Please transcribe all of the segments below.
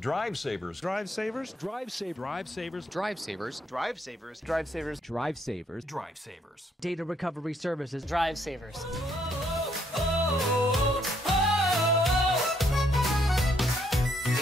Drive savers. Drive savers. Drive savers. Drive savers. Drive savers. Drive savers. Drive savers. Drive savers. Drive savers. Data recovery services. Drive savers.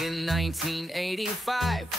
In 1985,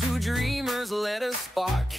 two dreamers lit a spark.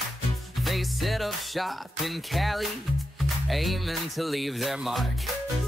They set up shop in Cali, aiming to leave their mark.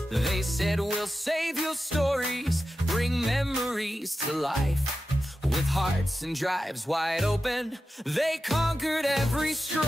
They said, We'll save your stories, bring memories to life. With hearts and drives wide open, they conquered every strife.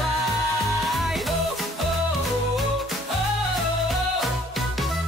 Oh, oh, oh, oh.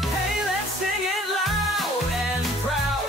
Hey, let's sing it loud and proud.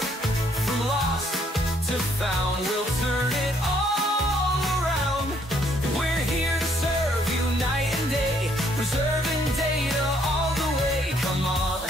From lost to found, we'll turn it all around. We're here to serve you night and day, preserving data all the way. Come on,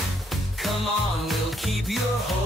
come on, we'll keep your hope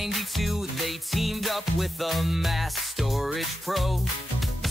92, they teamed up with a mass storage pro.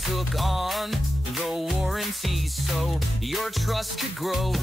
Took on the warranty so your trust could grow.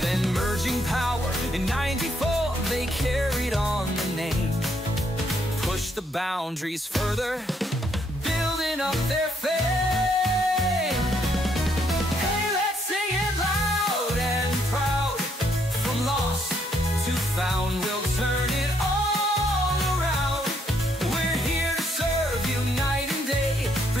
Then merging power in 94, they carried on the name. Pushed the boundaries further, building up their fame. Hey,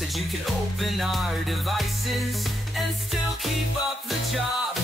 Said you can open our devices and still keep up the job.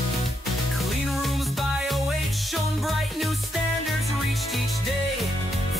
Clean rooms by 08 shone bright, new standards reached each day.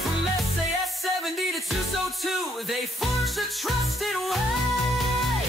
From SAS 70 to 202, they forged a trusted way.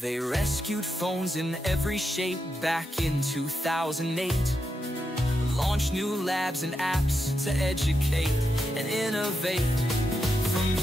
They rescued phones in every shape back in 2008. Launched new labs and apps to educate and innovate. From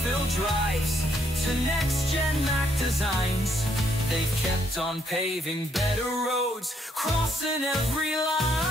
helium-filled drives to next-gen Mac designs. They've kept on paving better roads, crossing every line.